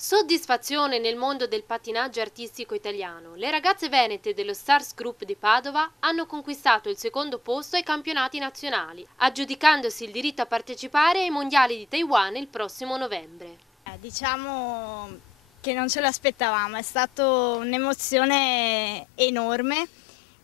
Soddisfazione nel mondo del pattinaggio artistico italiano. Le ragazze venete dello Stars Group di Padova hanno conquistato il secondo posto ai campionati nazionali, aggiudicandosi il diritto a partecipare ai mondiali di Taiwan il prossimo novembre. Eh, diciamo che non ce l'aspettavamo, è stata un'emozione enorme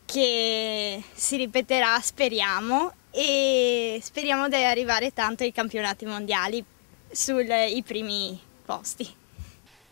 che si ripeterà, speriamo, e speriamo di arrivare tanto ai campionati mondiali sui primi posti.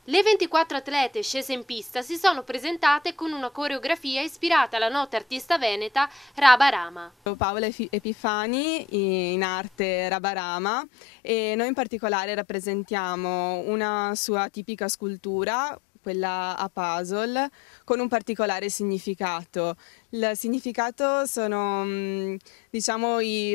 Le 24 atlete scese in pista si sono presentate con una coreografia ispirata alla nota artista veneta Raba Rama. Paola Epifani in arte Raba Rama e noi in particolare rappresentiamo una sua tipica scultura quella a puzzle, con un particolare significato. Il significato sono mm, diciamo, i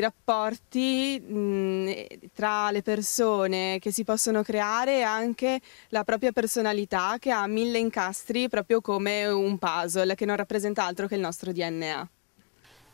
rapporti mm, tra le persone che si possono creare e anche la propria personalità che ha mille incastri proprio come un puzzle che non rappresenta altro che il nostro DNA.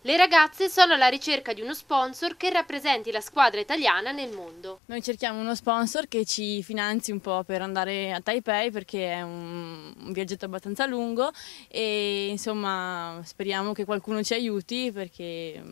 Le ragazze sono alla ricerca di uno sponsor che rappresenti la squadra italiana nel mondo. Noi cerchiamo uno sponsor che ci finanzi un po' per andare a Taipei perché è un, un viaggetto abbastanza lungo e insomma speriamo che qualcuno ci aiuti perché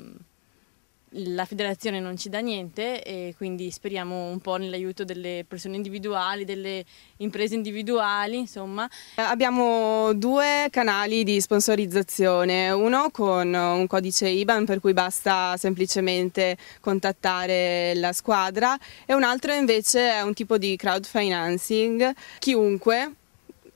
la federazione non ci dà niente e quindi speriamo un po' nell'aiuto delle persone individuali, delle imprese individuali, insomma. Abbiamo due canali di sponsorizzazione, uno con un codice IBAN per cui basta semplicemente contattare la squadra e un altro invece è un tipo di crowdfinancing. Chiunque Mm,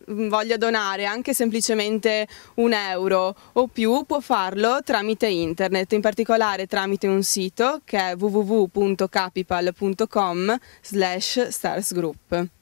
voglia donare anche semplicemente un euro o più può farlo tramite internet, in particolare tramite un sito che è www.capipal.com slash starsgroup.